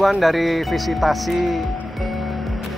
tujuan dari visitasi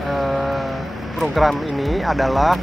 eh, program ini adalah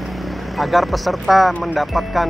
agar peserta mendapatkan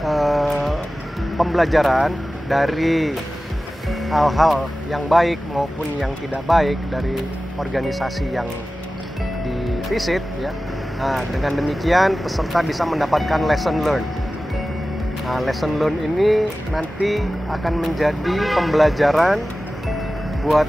eh, pembelajaran dari hal-hal yang baik maupun yang tidak baik dari organisasi yang divisit ya. Nah, dengan demikian peserta bisa mendapatkan lesson learn. Nah, lesson learn ini nanti akan menjadi pembelajaran buat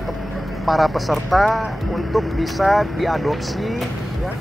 para peserta untuk bisa diadopsi ya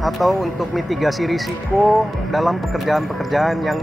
atau untuk mitigasi risiko dalam pekerjaan-pekerjaan yang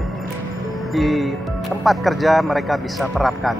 di tempat kerja mereka bisa terapkan.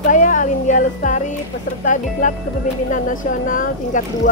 Saya Alindia Lestari, peserta di Klub Kepemimpinan Nasional tingkat 2,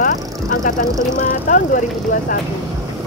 angkatan kelima tahun 2021.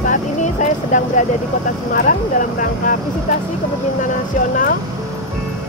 Saat ini saya sedang berada di Kota Semarang dalam rangka visitasi kepemimpinan nasional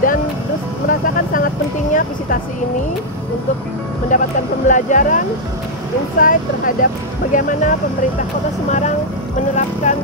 dan merasakan sangat pentingnya visitasi ini untuk mendapatkan pembelajaran, insight terhadap bagaimana pemerintah Kota Semarang menerapkan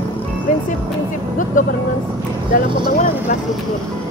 prinsip-prinsip good governance dalam pembangunan infrastruktur.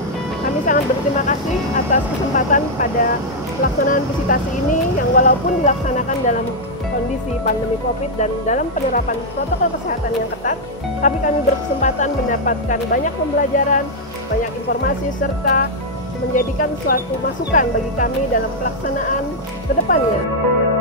Kami sangat berterima kasih atas kesempatan pada pelaksanaan visitasi ini yang walaupun dilaksanakan dalam kondisi pandemi COVID dan dalam penerapan protokol kesehatan yang ketat, tapi kami berkesempatan mendapatkan banyak pembelajaran, banyak informasi serta menjadikan suatu masukan bagi kami dalam pelaksanaan ke depannya.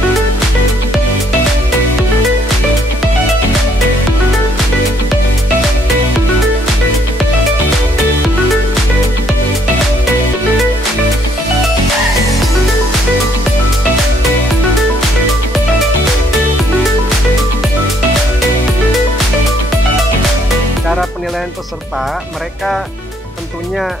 Peserta mereka tentunya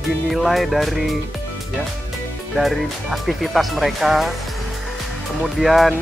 dinilai dari ya dari aktivitas mereka kemudian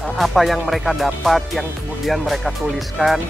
eh, apa yang mereka dapat yang kemudian mereka tuliskan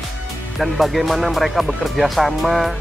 dan bagaimana mereka bekerja sama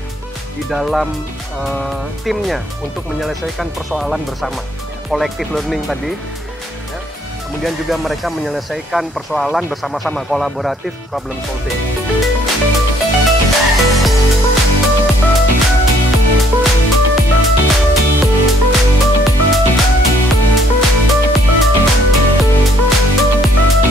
di dalam eh, timnya untuk menyelesaikan persoalan bersama collective learning tadi ya. kemudian juga mereka menyelesaikan persoalan bersama-sama kolaboratif problem solving